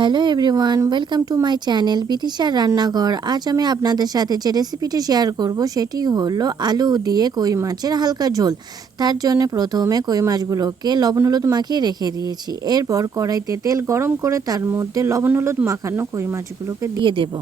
Hello everyone welcome to my channel বিদিশার রান্নাঘর আজ আমি আপনাদের সাথে যে রেসিপিটি শেয়ার করব, সেটি হলো আলু দিয়ে কই মাছের হালকা ঝোল। তার জন্য প্রথমে কই মাছগুলোকে লবণ হলুদ মাখিয়ে রেখে দিয়েছি। এরপর কড়াইতে তেল গরম করে তার মধ্যে লবণ হলুদ মাখানো কই মাছগুলোকে দিয়ে দেব।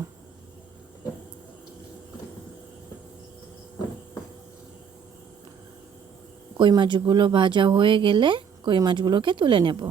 কই মাছগুলো ভাজা হয়ে গেলে কই মাছগুলোকে তুলে নেব।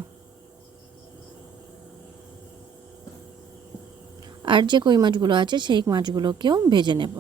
আর যে কই মাছগুলো আছে, সেই মাছগুলোকেও ভেজে নেব।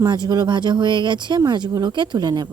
মাছগুলো ভাজা হয়ে গেছে, মাছগুলোকে তুলে নেব।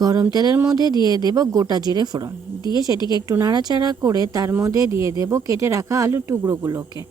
গরম তেলের মধ্যে দিয়ে দেব গোটা জিরে ফোড়ন। দিয়ে সেটিকে একটু নাড়াচাড়া করে তার মধ্যে দিয়ে দেব কেটে রাখা আলুর টুকরোগুলোকে।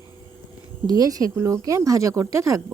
দিয়ে সেগুলোকে ভাজা করতে থাকব।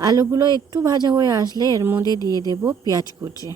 আলুগুলো একটু ভাজা হয়ে আসলে এর মধ্যে দিয়ে দেব পেঁয়াজ কুচি।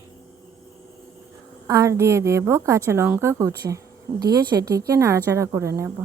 আর দিয়ে দেব কাঁচা লঙ্কা কুচি। দিয়ে সেটিকে নাড়াচাড়া করে নেব।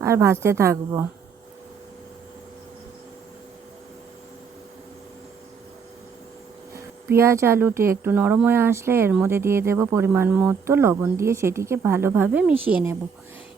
আর ভাজতে থাকব। পেঁয়াজ আলুটি একটু নরম হয়ে আসলে এর মধ্যে দিয়ে দেব পরিমাণ মতো লবণ দিয়ে সেটিকে ভালোভাবে মিশিয়ে নেব।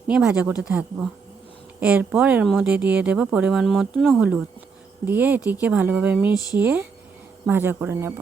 নিয়ে ভাজা করতে থাকব। এরপর এর মধ্যে দিয়ে দেব পরিমাণ মতন হলুদ। দিয়ে এটিকে ভালোভাবে মিশিয়ে ভাজা করে নেব।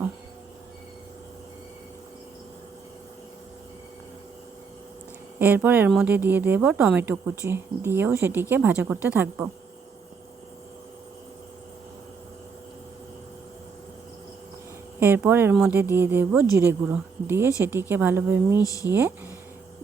এরপর এর মধ্যে দিয়ে দেব টমেটো কুচি, দিয়েও সেটিকে ভাজা করতে থাকব। এরপর এর মধ্যে দিয়ে দেব জিরে গুঁড়ো, দিয়ে সেটিকে ভালোভাবে মিশিয়ে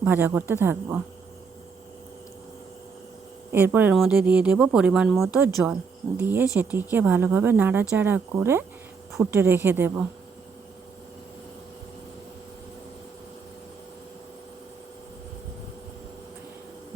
ভাজা করতে থাকব। এরপর এর মধ্যে দিয়ে দেব পরিমাণ মতো জল। দিয়ে সেটিকে ভালোভাবে নাড়াচাড়া করে ফুটে রেখে দেব।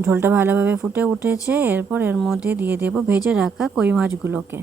ঝোলটা ভালোভাবে ফুটে উঠেছে। এরপর এর মধ্যে দিয়ে দেব ভেজে রাখা কই মাছগুলোকে।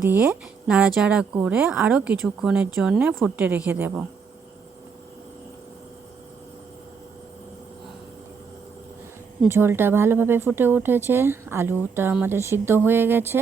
দিয়ে নাড়াচাড়া করে আরও কিছুক্ষণের জন্য ফুটতে রেখে দেবো। ঝোলটা ভালোভাবে ফুটে উঠেছে, আলুটা আমাদের সিদ্ধ হয়ে গেছে,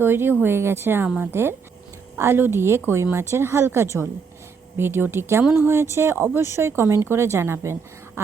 তৈরি হয়ে গেছে আমাদের আলু দিয়ে কই মাছের হালকা ঝোল। ভিডিওটি কেমন হয়েছে অবশ্যই কমেন্ট করে জানাবেন।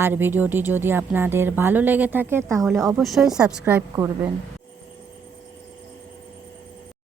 আর ভিডিওটি যদি আপনাদের ভালো লেগে থাকে তাহলে অবশ্যই সাবস্ক্রাইব করবেন।